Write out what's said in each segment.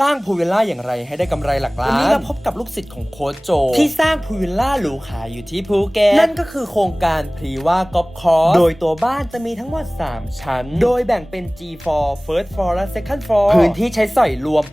สร้างพูลวิลล่าอย่างไรให้ได้กำไรหลักล้าน วันนี้เราพบกับลูกศิษย์ของโค้ชโจ ที่สร้างพูลวิลล่าหรูขายอยู่ที่ภูเก็ตนั่นก็คือโครงการพรีว่ากอล์ฟคอร์สโดยตัวบ้านจะมีทั้งหมด 3 ชั้น โดยแบ่งเป็น G4 First Floor และ Second Floor พื้นที่ใช้สอยรวม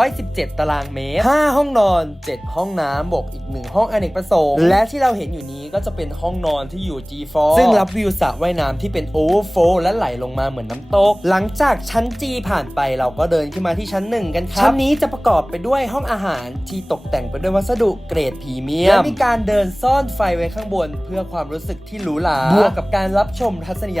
817 ตารางเมตร 5 ห้องนอน 7 ห้องน้ำบวกอีก 1 ห้องอเนกประสงค์ และที่เราเห็นอยู่นี้ก็จะเป็นห้องนอนที่อยู่ G4 ซึ่งรับวิวสระว่ายน้ำที่เป็น Overflow และไหลลงมาเหมือนน้ำตก หลังจากชั้น G ผ่านไปเราก็เดินขึ้นมาที่ชั้น 1 กันครับชั้นนี้จะประกอบไปด้วยห้องอาหารที่ตกแต่งไปด้วยวัสดุเกรดพรีเมียมและมีการเดินซ่อนไฟไว้ข้างบน เพื่อความรู้สึกที่หรูหราบวกกับการรับชมทัศนีย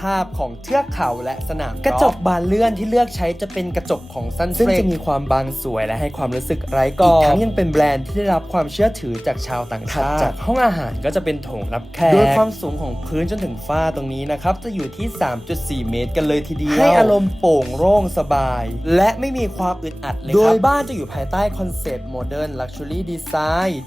ภาพของเทือกเขาและสนามกระจกบานเลื่อนที่เลือกใช้จะเป็นกระจกของซันซึ่งจะมีความบางสวยและให้ความรู้สึกไร้กรอบอีกทั้งยังเป็นแบรนด์ที่ได้รับความเชื่อถือจากชาวต่างชาติจากห้องอาหารก็จะเป็นโถงรับแขกโดยความสูงของพื้นจนถึงฝ้าตรงนี้นะครับจะอยู่ที่ 3.4 เมตรกันเลยทีเดียวให้อารมณ์โปร่งโล่งสบาย และไม่มีความอึดอัดเลยครับโดยบ้านจะอยู่ภายใต้คอนเซปต์โมเดิร์นลักชัวรี่ดีไซน์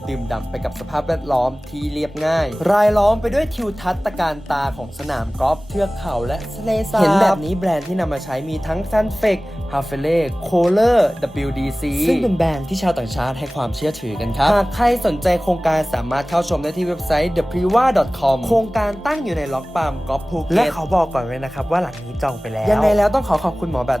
ดื่มด่ำไปกับสภาพแวดล้อมที่เรียบง่าย รายล้อมไปด้วยทิวทัศน์ตะการตาของสนามกอล์ฟเทือกเขาและทะเลสาบเห็นแบบนี้แบรนด์ที่นำมาใช้มีทั้ง s u n f e c h a f e l e c o l e r WDC ซึ่งเป็นแบรนด์ที่ชาวต่างชาติให้ความเชื่อถือกันครับ หากใครสนใจโครงการสามารถเข้าชมได้ที่เว็บไซต์ thepriva.com โครงการตั้งอยู่ในล็อกปามกอล์ฟภูเก็ตและเขาบอกก่อนเลยนะครับว่าหลังนี้จองไปแล้ว ยังไงแล้วต้องขอขอบคุณหมอแบท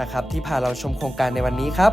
นะครับที่พาเราชมโครงการในวันนี้ครับ